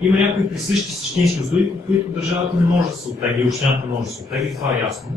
Има някои присъщи същински услуги, по които държавата не може да се оттегли, общината може да се оттегли, това е ясно.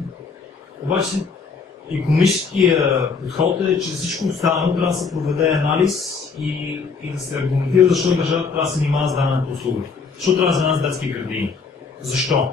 Обаче економическия подход е, че всичко останало трябва да се проведе анализ и, и да се аргументира защо държавата трябва да се занимава с дадената услуга. Защо трябва да занимава с детски градини? Защо?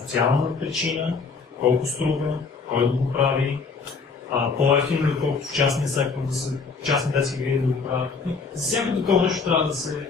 Социална причина, колко струва, кой да го прави, по-ефтино ли, колкото в частния сектор, да се, частни детски градини да го правят. За всяко такова нещо трябва да се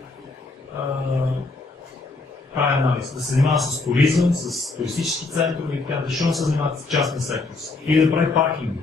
прави анализ, да се занимава с туризъм, с туристически центрове и така, защо не се занимават с частния сектор? Или да прави паркинг.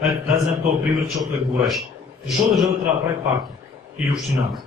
Ето, да вземем този пример, защото е горещ. Защо държавата трябва да прави паркинг? Или общината?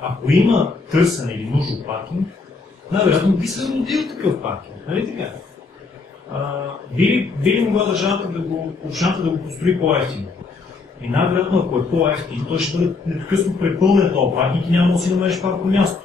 Ако има търсене или нужда от паркинг, най-вероятно би се родил такъв паркинг. Нали така? А, би, би ли могла държавата да го, общината да го построи по-ефтино? И най-вероятно, ако е по-ефтин, той ще бъде непрекъснато препълнен този паркинг и няма да си намериш парко място.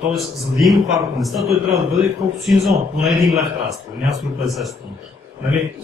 Тоест, за да има парко места, той трябва да бъде колкото си зона. Поне един лев трябва да струва, няма 50 стотинки. Нали?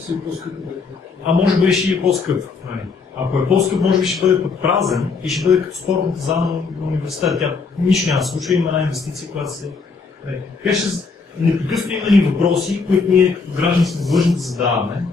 А може би ще е по-скъп. Нали? Ако е по-скъп, може би ще бъде пък празен и ще бъде като спортната зала на университета. Тя нищо няма да случва, има една инвестиция, която се... Нали? Така ще непрекъснато има ни въпроси, които ние като граждани сме длъжни да задаваме.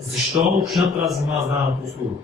Защо общината трябва да занимава с дадената услуга?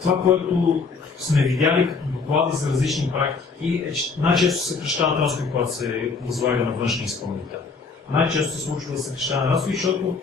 Това, което сме видяли като доклади за различни практики, е, че най-често се съкръщават разходи, когато се възлага на външни изпълнител. Най-често се случва да на разходи, защото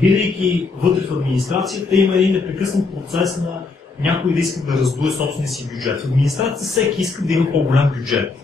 бидейки вътре в администрацията, има един непрекъснат процес на някой да иска да раздуе собствения си бюджет. В администрацията всеки иска да има по-голям бюджет.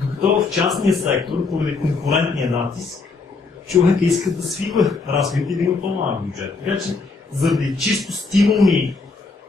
Докато в частния сектор, поради конкурентния натиск, човек иска да свива разходите и да има по-малък бюджет. Така че, заради чисто стимулни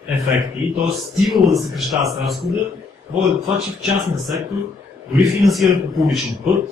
ефекти, т.е. стимула да се съкръщава с разхода, води до това, че в частния сектор, дори финансиран по публичен път,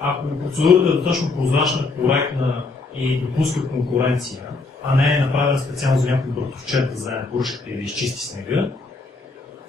ако процедурата е достатъчно прозрачна, коректна и допуска конкуренция, а не е направена специално за някой братовчет да вземе поръчката и да изчисти снега,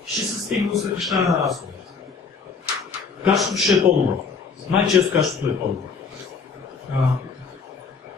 ще се стигне до съкръщаване на разходите. Качеството ще е по-добро. Най-често качеството е по-добро.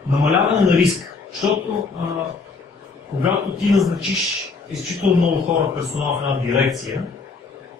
намаляване на риск, защото а, когато ти назначиш изключително много хора персонал в една дирекция,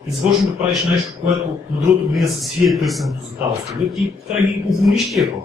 и започнеш да правиш нещо, което на другата година се свие търсенето за тази услуга, ти трябва да ги уволниш тия хора.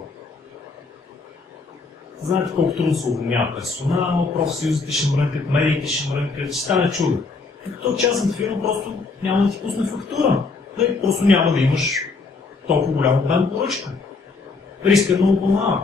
Знаете колко трудно се уволнява персонал, профсъюзите ще мрънкат, медиите ще мрънкат, ще стане чудо. Като частната фирма просто няма да ти пусне фактура. Нали? Просто няма да имаш толкова голям обем поръчка. Рискът е много по-малък.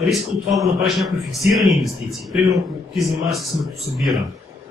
Риска от това да направиш някои фиксирани инвестиции. Примерно, ако ти занимаваш с сметосъбиране,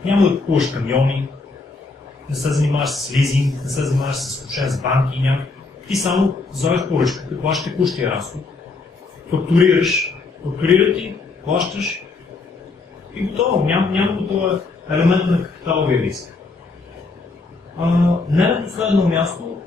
няма да купуваш камиони, не се занимаваш с лизинг, не се занимаваш с общение с банки, няма. Ти само вземеш поръчката, плащаш текущия разход, фактурираш, фактурира ти, плащаш и готово. Няма, няма го елемент на капиталовия риск. А, не на последно място,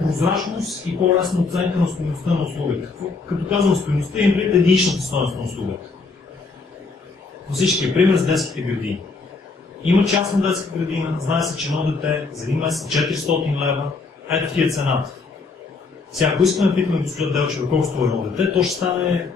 прозрачност и по-лесна оценка на стоеността на услугата. Като казвам стоеността, им пред единичната стоеност на услугата. Класическият пример с детските градини. Има частна детска градина, знае се, че едно дете за един месец 400 лева, ето ти е цената. Сега, ако искаме да питаме госпожа Делчева колко струва едно дете, то ще стане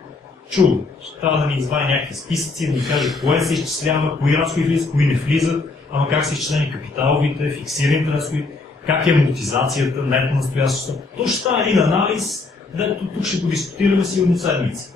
чудо. Ще трябва да ни извади някакви списъци, да ни каже кое се изчислява, кои разходи влизат, кои не влизат, ама как са изчислени капиталовите, фиксираните разходи, как е амортизацията, нето настоящото. То ще стане един анализ, дето тук ще го дискутираме сигурно седмици.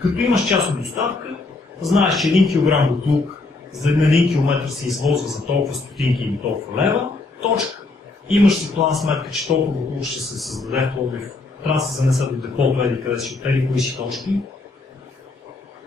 Като имаш част от доставка, знаеш, че 1 кг буклук за 1 км се извозва за толкова стотинки или толкова лева, точка. Имаш си план сметка, че толкова буклук ще се създаде в Пловдив, трябва да се занесе до депото, еди къде си, еди кои си точки.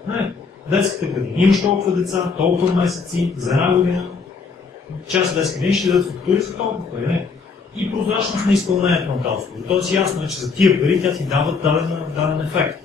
Не, детската градина. Имаш толкова деца, толкова месеци, за една година, част от градини ще дадат фактури за толкова пари. Не. И прозрачност на изпълнението на тази услуга. Тоест ясно е, че за тия пари тя ти дава даден, даден ефект.